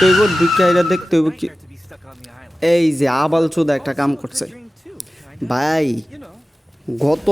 হইব ঢুকে এটা দেখতে হইব কি এই যে আবাল চোদা একটা কাম করছে। ভাই, গত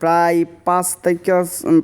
প্রায় পাঁচ থেকে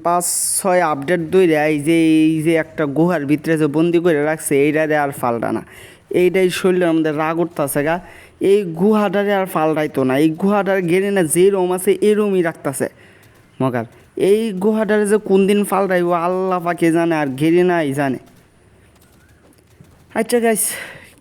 পাঁচ ছয় আপডেট দইরে এই যে এই যে একটা গুহার ভিতরে যে বন্দি করে রাখছে এইটারে আর ফালটা না। এইটাই শরীরের আমাদের রাগ উঠতেছে গা। এই গুহাটারে আর ফালটাইতো না। এই গুহাটার গেড়ে না যে রুম আছে এই রুমই রাখতেছে। মগার, এই গুহাটারে যে কোন দিন ফালটাইব আল্লাহ পাকে জানে, আর ঘেরে নাই জানে। আচ্ছা গাইস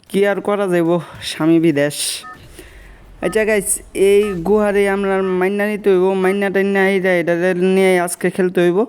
কি আর করা যাইব? স্বামী বিদেশ। আচ্ছা গাইস এই গুহারে আমরা মাইনা নিতে হইব, মাইনা টাইনা এইটা এটা নিয়ে আজকে খেলতে হইব।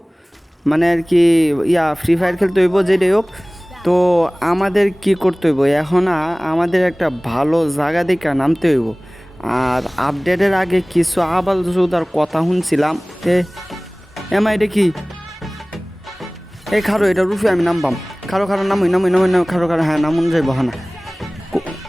মানে আর কি, ইয়া ফ্রি ফায়ার খেলতে হইব, যেটাই হোক। তো আমাদের কি করতে হইব? এখন আমাদের একটা ভালো জায়গা দেখে নামতে হইব। আর আপডেটের আগে কিছু আবাল সুদার কথা শুনছিলাম। এ, এমা এটা কি? এই খারো, এটা রুফে আমি নামবাম। খারো খারো নামই নামই নামই নাম খারো খারো হ্যাঁ নামুন যাইব হানা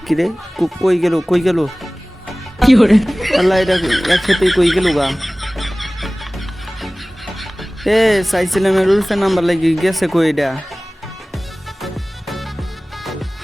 কি রে? কো- কই গেল? কই গেল? আল্লাহ এটা একসাথে কই গেল গা? এ চাইছিলাম রুলফে নাম্বার লাগি গেছে কই এটা?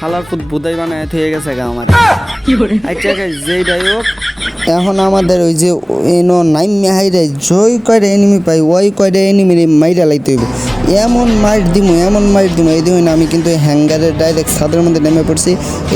হালার ফুট বুদাই বানায় থয়ে গেছে গা আমার। আচ্ছা গাইস যেইটাই হোক। এখন আমাদের ওই যে এনো নাইম মেহাইরে জয় কয়টা এনিমি পাই ওই কয়টা এনিমি মাইরা লাইতে হইব। এমন মাইট দিমু, এমন মাইর দিমু। এই দিন আমি কিন্তু হ্যাঙ্গারের ডাইরেক্ট ছাদের মধ্যে নেমে পড়ছি।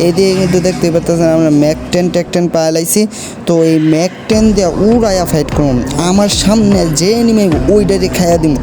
এই দিয়ে কিন্তু দেখতে পাচ্ছেন আমরা ম্যাক টেন টেক টেন পায়ে লাইছি। তো এই ম্যাক টেন দিয়ে উড়াইয়া ফাইট করুন। আমার সামনে যে এনিমি ওই ডাইরেক্ট খাইয়া দিমু।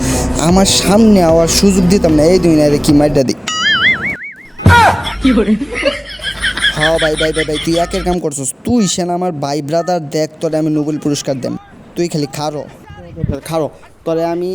আমার সামনে আবার সুযোগ দিতাম না। এই দিন আরে কি মাইরটা দিই হ্যাঁ ভাই ভাই ভাই ভাই, তুই একের কাম করছস। তুই সেন আমার ভাই ব্রাদার দেখ তোরে আমি নোবেল পুরস্কার দেম। তুই খালি খারো। খারো, তরে আমি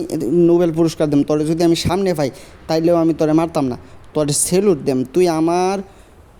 নোবেল পুরস্কার দেম, তোরে যদি আমি সামনে পাই, তাইলেও আমি তোরে মারতাম না। তোরে সেলুট দেম, তুই আমার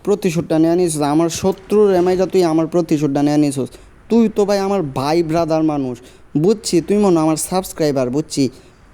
প্রতিশোধটা নিয়ে নিছিস আমার শত্রুর এমাইটা তুই আমার প্রতিশোধটা নিয়ে নিছিস তুই তো ভাই আমার ভাই ব্রাদার মানুষ, বুঝছি? তুই মনে আমার সাবস্ক্রাইবার, বুঝছি?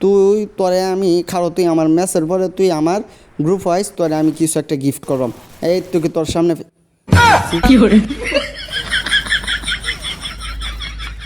তুই, তোরে আমি, খারো, তুই আমার ম্যাচের পরে তুই আমার গ্রুপ ওয়াইজ তোরে আমি কিছু একটা গিফট করবাম এই তোকে তোর সামনে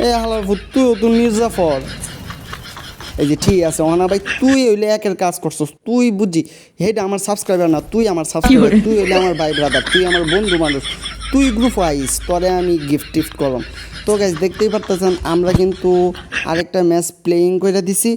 এ হালার ভূত তুই মির্জাফর এই যে ঠিক আছে ওনা ভাই তুই হইলে একের কাজ করছস তুই বুঝি হেটা আমার সাবস্ক্রাইবার না তুই আমার সাবস্ক্রাইবার তুই হইলে আমার ভাই ব্রাদার তুই আমার বন্ধু মানুষ তুই গ্রুপ আইস তোরে আমি গিফট টিফট করলাম। তো গাইজ দেখতেই পারতেছেন আমরা কিন্তু আরেকটা ম্যাচ প্লেয়িং করে দিছি।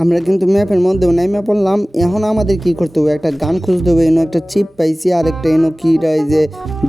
আমরা কিন্তু ম্যাপের মধ্যেও নেমে পড়লাম এখন আমাদের কি করতে হবে? একটা গান খুঁজতে হবে এনো একটা চিপ পাইছি আর একটা এনো এই যে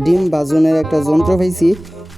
ডিম বাজনের একটা যন্ত্র পাইছি।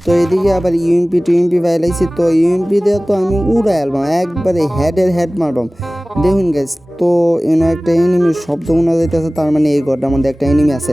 তো এদিকে আবার ইউএমপি টিউএমপি পাইলাইছি তো ইউএমপি দিয়ে তো আমি উড়াই আলবাম একবারে হেডের হেড মারবাম। দেখুন গাইজ তো এনো একটা এনিমির শব্দ শোনা যাইতেছে তার মানে এই ঘরটার মধ্যে একটা এনিমি আছে।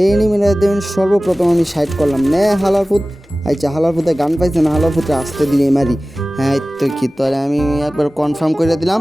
এই এনিমিটা দেখুন, সর্বপ্রথম আমি সাইড করলাম। নে হালার ফুট আচ্ছা হালার ফুটে গান পাইছে না হালার ফুটে আসতে দিলে মারি। হ্যাঁ তো কি তোরে আমি একবার কনফার্ম করে দিলাম।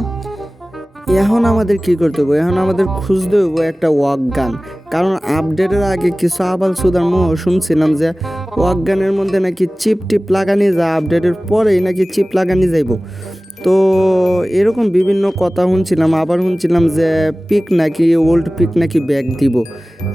এখন আমাদের কি করতে হবে এখন আমাদের খুঁজতে হইব একটা ওয়াক গান কারণ আপডেটের আগে কিছু আবাল সুদার মুহ শুনছিলাম যে ওয়াক গানের মধ্যে নাকি চিপ টিপ লাগানি যায় আপডেটের পরেই নাকি চিপ লাগানি যাইব। তো এরকম বিভিন্ন কথা শুনছিলাম, আবার শুনছিলাম যে পিক নাকি ওল্ড পিক নাকি ব্যাগ দিব।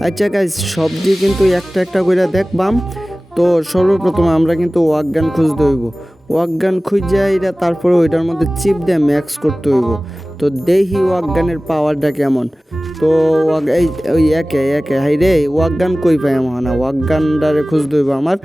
আচ্ছা গাইজ সব দিয়ে কিন্তু একটা একটা করে দেখবাম। তো সর্বপ্রথম আমরা কিন্তু ওয়াক গান খুঁজতে হইব। ওয়াক গান খুঁজে তারপরে ওইটার মধ্যে চিপ দিয়ে ম্যাক্স করতে হইব। তো দেখি ওয়াক গানের পাওয়ারটা কেমন। তো এই, ওই একে একে, হাই রে ওয়াক গান কই পাই আমার না? ওয়াক গানটারে খুঁজতে হইব আমার।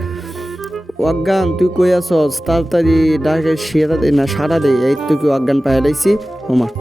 ওয়াক গান তুই কই আসস তাড়াতাড়ি ডাকে সেরা না, সারা দে। এই তুই কি ওয়াক গান পাই লাইছি। আমার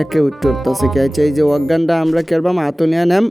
একে উত্তরতাছে কে? আচ্ছা এই যে ওয়াক গানটা আমরা কেরবাম আতনিয়া নাম।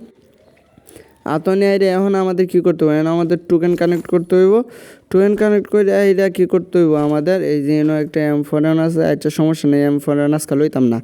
আতনে আইরে, এখন আমাদের কি করতে হবে? আমাদের টোকেন কানেক্ট করতে হইব। টোকেন কানেক্ট করে আইরা কি করতে হইব আমাদের? এই যে একটা এম ফরেন আছে আচ্ছা সমস্যা নেই এম ফরেন আজকে লইতাম না।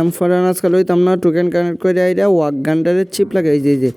এম ফরেন আজকে লইতাম না টোকেন কানেক্ট করে আইরা ওয়াক গানটারে চিপ লাগে। এই যে যে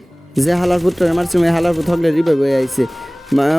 যে হালার পুত্র আমার সময় হালার পুত্র হলে রিভাইভ হয়ে আইছে।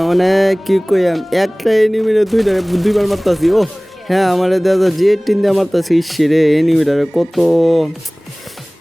মানে কি কই একটা এনিমিরে দুইটা দুইবার মারতাছি ও হ্যাঁ আমার দাদা যে টিন দিয়ে মারতাছি, ইসে এনিমিটারে কত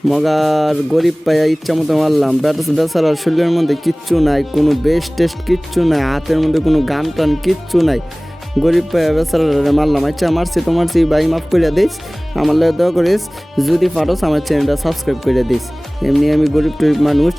মগার গরিব পাইয়া ইচ্ছা মতো মারলাম। বেচারার শরীরের মধ্যে কিচ্ছু নাই, কোনো বেস্ট টেস্ট কিচ্ছু নাই, হাতের মধ্যে কোনো গান টান কিচ্ছু নাই। গরিব পাইয়া বেচারারে মারলাম। আচ্ছা মারছি তো মারছি, ভাই, মাফ করে দিস। আমার লাগে দোয়া করিস, যদি পারোস আমার চ্যানেলটা সাবস্ক্রাইব করে দিস। এমনি আমি গরিব টরিব মানুষ।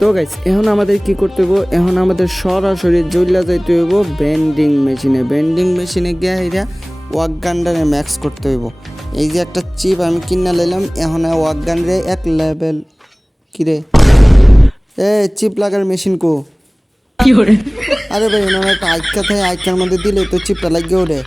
তো গাইস এখন আমাদের কি করতে হইব? এখন আমাদের সরাসরি জইলা যাইতে হইব বেন্ডিং মেশিনে বেন্ডিং মেশিনে গিয়ে এটা ওয়াক গানটারে ম্যাক্স করতে হইব। এই যে একটা চিপ আমি কিনা লাইলাম এখন ওয়াক গানরে এক লেভেল কিরে এ চিপ লাগার মেশিন কো，আরে ভাই এনার একটা আইকা থাকে আইকার মধ্যে দিলে তো চিপটা লাগিয়ে ওঠে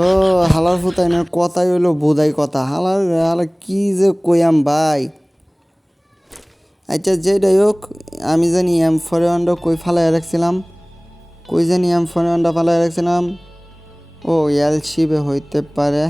ও হালার ফুতা এনার কথাই হইল বোধাই কথা। হালার হালা কি যে কইয়াম ভাই। আচ্ছা যেটাই হোক আমি জানি এম ফরে ওয়ানটা কই ফালাই রাখছিলাম। কই জানি এম ফরে ওয়ানটা ফালাই রাখছিলাম? ও এল শিবে হইতে পারে।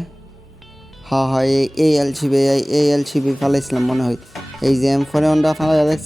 হ্যাঁ হ্যাঁ এই এই এল শিবে এই এল শিবে ফালাইছিলাম মনে হয়। এই যে এম ফরে ওয়ানটা ফালাই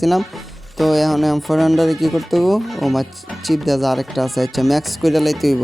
তো এখন এম ফরে ওয়ানটারে কী করতে হইব? ও মা চিপ দেওয়া আরেকটা আছে আচ্ছা ম্যাক্স করে লাইতে হইব।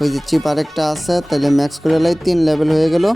ওই যে চিপ আরেকটা আছে তাহলে ম্যাক্স করে লাই, তিন লেভেল হয়ে গেল।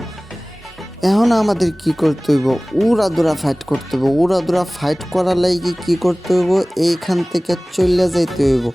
এখন আমাদের কি করতে হইব? উড়া দুরা ফাইট করতে হইব। উড়া দুরা ফাইট করার লাগি কি করতে হইব? এইখান থেকে চলে যাইতে হইব।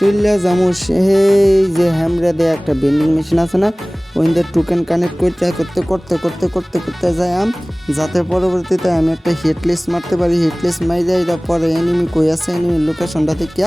চলে যাব সেই যে হ্যামরে দেয় একটা বেন্ডিং মেশিন আছে না ওইদের টোকেন কানেক্ট করতে করতে করতে করতে করতে করতে যাই আম। যাতে পরবর্তীতে আমি একটা হিটলিস্ট মারতে পারি হিটলিস্ট মাইরে এটা পরে এনিমি কই আছে এনিমির লোকেশনটা থেকে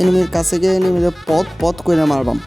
এনিমির কাছে গিয়ে এনিমির পথ পথ করে মারবাম।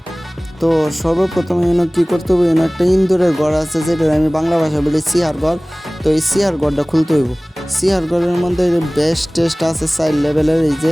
তো সর্বপ্রথম এনে কী করতে হবে এনে একটা ইন্দুরের ঘর আছে যেটা আমি বাংলা ভাষা বলি সিহার ঘর। তো এই সিহার ঘরটা খুলতে হইব। সিহার ঘরের মধ্যে বেস্ট টেস্ট আছে সাইড লেভেলের এই যে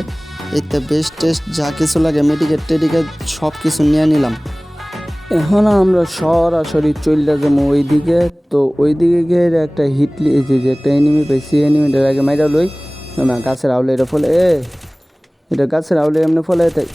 এইটা বেস্ট টেস্ট, যা কিছু লাগে মেডিকেট টেডিকেট সব কিছু নিয়ে নিলাম। এখন আমরা সরাসরি চলে যাব ওইদিকে। তো ওইদিকে গিয়ে একটা হিট এই যে একটা এনিমি পাইছি এনিমিটার আগে মাইরা লই। গাছের আউলে এটা ফলে এ, এটা গাছের আউলে এমনি ফলে তাই।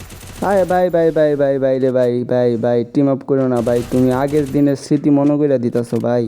আয়, bye bye bye bye bye রে ভাই ভাই ভাই টিম আপ করো না ভাই। তুমি আগের দিনের স্মৃতি মনে করে দিতেছো ভাই।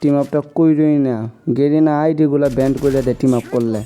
টিম আপটা কইরই না। গেরি না আইডিগুলো ব্যান্ড করে দেয় টিম আপ করলে।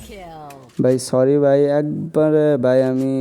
ভাই সরি ভাই, একবারে ভাই আমি,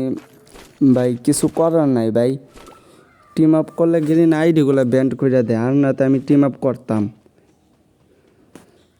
ভাই কিছু করার নাই ভাই। টিম আপ করলে গ্রিন আইডিগুলো ব্যান্ড করে দেয়, আর না তো আমি টিম আপ করতাম।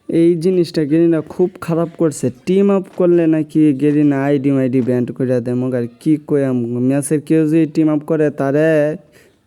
এই জিনিসটা গেরিনা খুব খারাপ করছে। টিম আপ করলে নাকি গেরিনা আইডি মাইডি ব্যান্ড করে দেয় মগার কি কয়াম ম্যাচের কেউ যদি টিম আপ করে তারে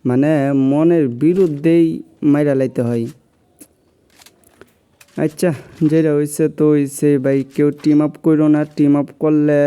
মানে মনের বিরুদ্ধেই মাইরা লাইতে হয়। আচ্ছা যেটা হয়েছে তো হয়েছে ভাই, কেউ টিম আপ করো না টিম আপ করলে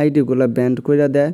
আইডিগুলো ব্যান্ড করে দেয়।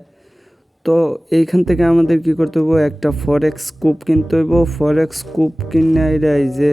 তো এইখান থেকে আমাদের কি করতে হইব? একটা ফরেক্স কূপ কিনতে হইব। ফরেক্স কূপ কিনে এটা এই যে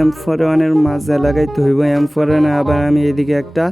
এম ফর ওয়ানের মাঝে লাগাইতে হইব। এম ফর ওয়ানে আবার আমি এদিকে একটা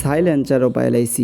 সাইলেন্সারও পাইলাইছি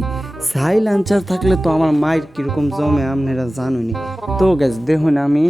সাইলেন্সার থাকলে তো আমার মায়ের কীরকম জমে, আপনারা জানুনি তো গেছ দেখুন আমি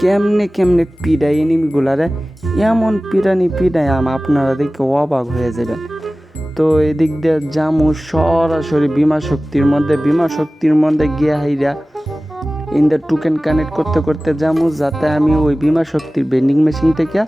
কেমনে কেমনে পিডাই এনিমিগুলারে এমন পিডানি পিডাই আম আপনারা দেখে অবাক হয়ে যাবেন তো এদিক দিয়ে জামু সরাসরি বিমা শক্তির মধ্যে, বিমা শক্তির মধ্যে গিয়ে হাইরা ইন দ্য টুকেন কানেক্ট করতে করতে যামু, যাতে আমি ওই বিমা শক্তির বেন্ডিং মেশিন থেকে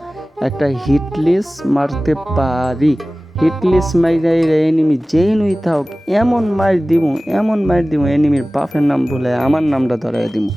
একটা হিট লিস্ট মারতে পারি। হিট লিস্ট মাইরা এনিমি যেই নুই থাক এমন মার দিমু, এমন মার দিমু এনিমির বাপের নাম ভুলে আমার নামটা ধরাই দিমু।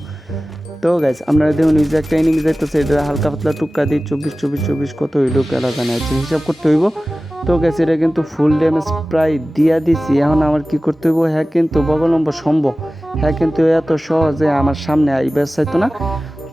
তো গাইজ আপনারা দেখুন যে একটা ইনিংস যাইতেছে, এটা হালকা পাতলা টুক্কা দিই চব্বিশ চব্বিশ চব্বিশ কত হইল, কেলা জানে আছে হিসাব করতে হইব। তো গেছে এটা কিন্তু ফুল ড্যামেজ প্রায় দিয়া দিছি। এখন আমার কি করতে হইব? হ্যাঁ কিন্তু বগলম্ব সম্ভব। হ্যাঁ কিন্তু এত সহজে আমার সামনে আইবে চাইতো না।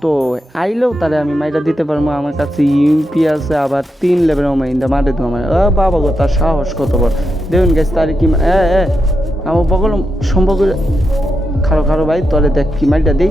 তো আইলেও তাহলে আমি মাইটা দিতে পারব। আমার কাছে ইউপি আছে, আবার তিন লেভেলের মাইন্দা মারে দেবো আমার। বাবা গো, তার সাহস কত বড়। দেখুন গেছে তার কি এ আমার বগলম সম্ভব খারো খারো ভাই তলে দেখ কি মাইটা দেই।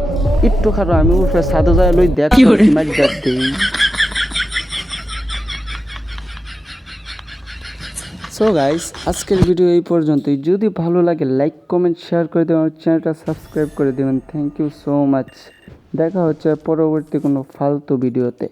একটু খারো আমি উঠে সাদা যায় লই দেখ কি তোর মাইটা দেই। সো গাইস আজকের ভিডিও এই পর্যন্তই। যদি ভালো লাগে লাইক কমেন্ট শেয়ার করে দেবেন আমার চ্যানেলটা সাবস্ক্রাইব করে দেবেন। থ্যাংক ইউ সো মাচ দেখা হচ্ছে পরবর্তী কোনো ফালতু ভিডিওতে